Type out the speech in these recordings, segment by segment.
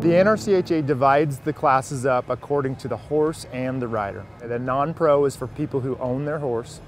The NRCHA divides the classes up according to the horse and the rider. The non-pro is for people who own their horse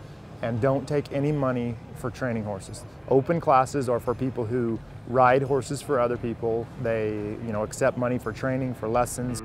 and don't take any money for training horses. Open classes are for people who ride horses for other people. They, you know, accept money for training, for lessons.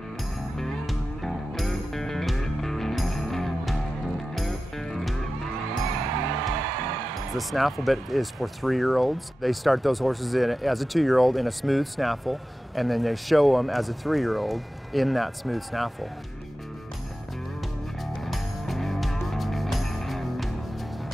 The snaffle bit is for three-year-olds. They start those horses in, as a two-year-old in a smooth snaffle, and then they show them as a three-year-old in that smooth snaffle.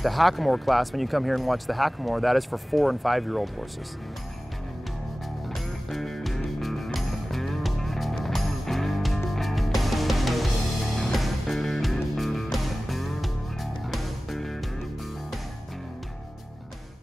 The Hackamore class, when you come here and watch the Hackamore, that is for four and five-year-old horses.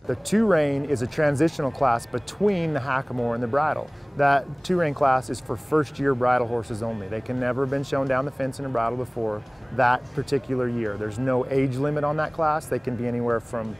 The two-rein is a transitional class between the hackamore and the bridle. That two-rein class is for first-year bridle horses only. They can never have been shown down the fence in a bridle before that particular year. There's no age limit on that class. They can be anywhere from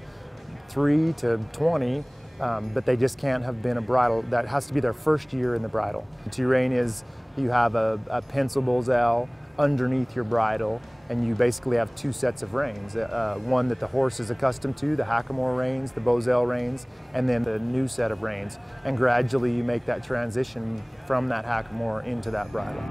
three to 20, um, but they just can't have been a bridle. That has to be their first year in the bridle. Two-rein is you have a, a pencil bosal underneath your bridle and you basically have two sets of reins. Uh, one that the horse is accustomed to, the Hackamore reins, the Bosal reins, and then the new set of reins. And gradually you make that transition from that Hackamore into that bridle.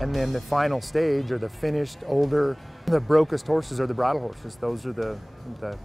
And then the final stage, or the finished, older, the brokest horses are the bridle horses. Those are the, the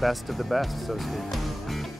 best of the best, so to speak.